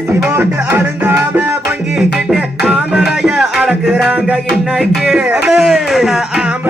அரிசி போட்டு அருந்தாம பொங்கிக்கிட்டு ஆம்பளைய அடக்குறாங்க இன்னைக்கு. ஆம்பளை